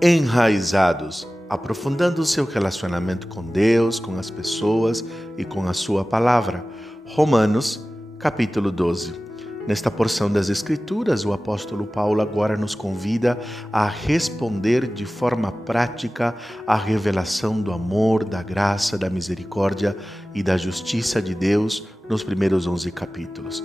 enraizados, aprofundando seu relacionamento com Deus, com as pessoas e com a sua palavra. Romanos, capítulo 12. Nesta porção das Escrituras, o apóstolo Paulo agora nos convida a responder de forma prática à revelação do amor, da graça, da misericórdia e da justiça de Deus nos primeiros 11 capítulos.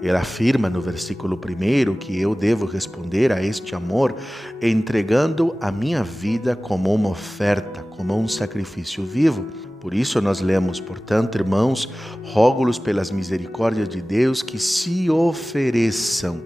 Ele afirma no versículo 1 que eu devo responder a este amor entregando a minha vida como uma oferta, como um sacrifício vivo. Por isso nós lemos, portanto, irmãos, rogo-los pelas misericórdias de Deus que se ofereçam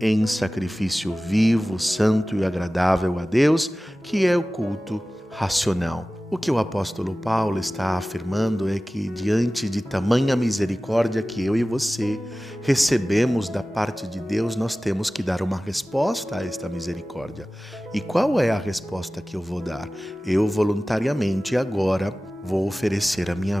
em sacrifício vivo, santo e agradável a Deus, que é o culto racional. O que o apóstolo Paulo está afirmando é que, diante de tamanha misericórdia que eu e você recebemos da parte de Deus, nós temos que dar uma resposta a esta misericórdia. E qual é a resposta que eu vou dar? Eu voluntariamente agora vou oferecer a minha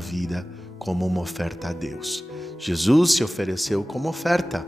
vida como uma oferta a Deus. Jesus se ofereceu como oferta.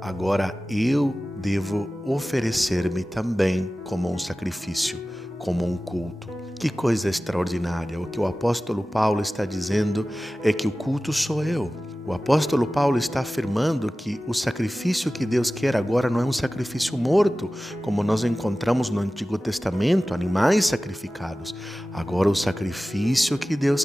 Agora eu devo oferecer-me também como um sacrifício, como um culto. Que coisa extraordinária! O que o apóstolo Paulo está dizendo é que o culto sou eu. O apóstolo Paulo está afirmando que o sacrifício que Deus quer agora não é um sacrifício morto, como nós encontramos no Antigo Testamento, animais sacrificados. Agora, o sacrifício que Deus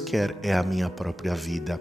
quer é a minha própria vida.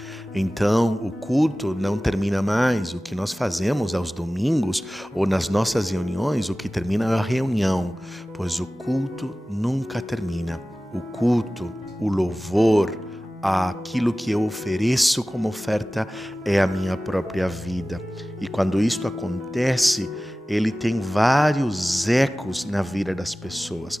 Então, o culto não termina mais. O que nós fazemos aos domingos ou nas nossas reuniões, o que termina é a reunião, pois o culto nunca termina. O culto, o louvor, aquilo que eu ofereço como oferta é a minha própria vida. E quando isto acontece, ele tem vários ecos na vida das pessoas.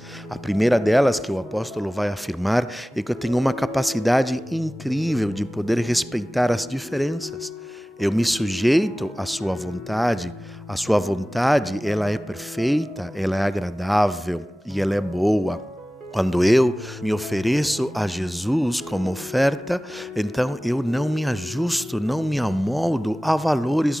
A primeira delas que o apóstolo vai afirmar é que eu tenho uma capacidade incrível de poder respeitar as diferenças. Eu me sujeito à sua vontade. A sua vontade, ela é perfeita, ela é agradável e ela é boa. Quando eu me ofereço a Jesus como oferta, então eu não me ajusto, não me amoldo a valores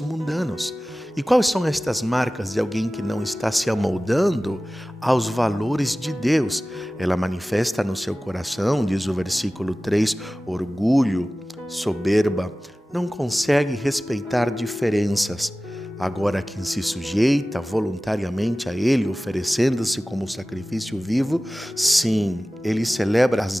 mundanos. E quais são estas marcas de alguém que não está se amoldando aos valores de Deus? Ela manifesta no seu coração, diz o versículo 3, orgulho, soberba, não consegue respeitar diferenças Agora, quem se sujeita voluntariamente a Ele, oferecendo-se como sacrifício vivo, sim, ele celebra as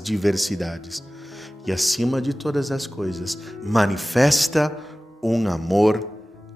diversidades. E, acima de todas as coisas, manifesta um amor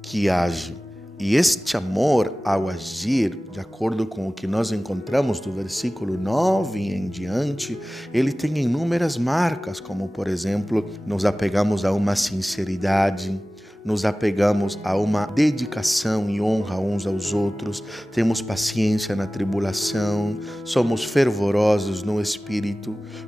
que age. E este amor, ao agir, de acordo com o que nós encontramos do versículo 9 em diante, ele tem inúmeras marcas, como, por exemplo, nos apegamos a uma sinceridade, nos apegamos a uma dedicação e honra uns aos outros, temos paciência na tribulação, somos fervorosos no espírito,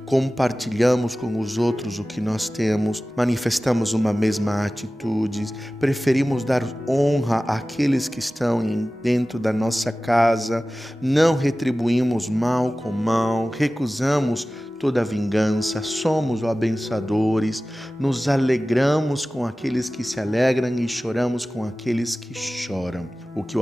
compartilhamos com os outros o que nós temos, manifestamos uma mesma atitude, preferimos dar honra àqueles que estão dentro da nossa casa, não retribuímos mal com mal, recusamos toda vingança, somos abençadores, nos alegramos com aqueles que se alegram e choramos com aqueles que choram. O que o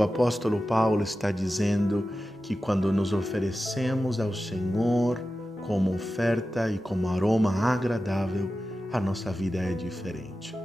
apóstolo Paulo está dizendo que quando nos oferecemos ao Senhor como oferta e como aroma agradável, a nossa vida é diferente.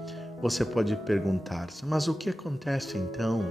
Você pode perguntar-se, mas o que acontece então?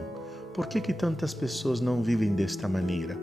Por que, que tantas pessoas não vivem desta maneira?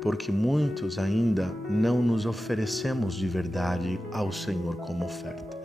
porque muitos ainda não nos oferecemos de verdade ao Senhor como oferta.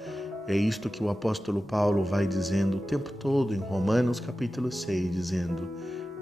É isto que o apóstolo Paulo vai dizendo o tempo todo em Romanos capítulo 6, dizendo: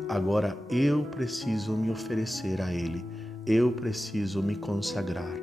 Agora eu preciso me oferecer a Ele, eu preciso me consagrar.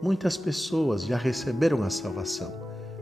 Muitas pessoas já receberam a salvação,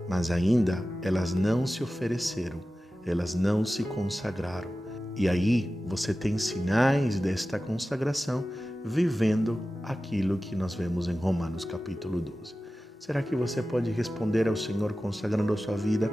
mas ainda elas não se ofereceram, elas não se consagraram. E aí você tem sinais desta consagração vivendo aquilo que nós vemos em Romanos capítulo 12. Será que você pode responder ao Senhor consagrando a sua vida?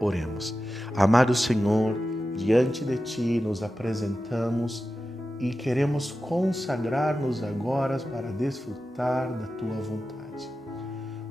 Oremos. Amado Senhor, diante de Ti nos apresentamos e queremos consagrar-nos agora para desfrutar da Tua vontade.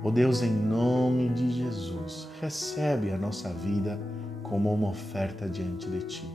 Ó oh Deus, em nome de Jesus, recebe a nossa vida como uma oferta diante de Ti,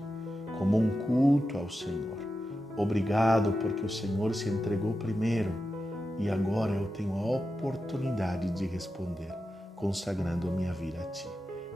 como um culto ao Senhor Obrigado porque o Senhor se entregou primeiro e agora eu tenho a oportunidade de responder, consagrando minha vida a Ti.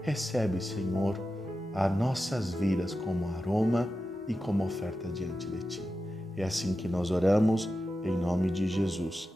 Recebe, Senhor, as nossas vidas como aroma e como oferta diante de Ti. É assim que nós oramos, em nome de Jesus.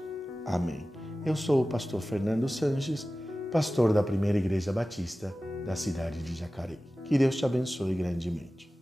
Amém. Eu sou o pastor Fernando Sanches, pastor da primeira Igreja Batista da cidade de Jacareí. Que Deus te abençoe grandemente.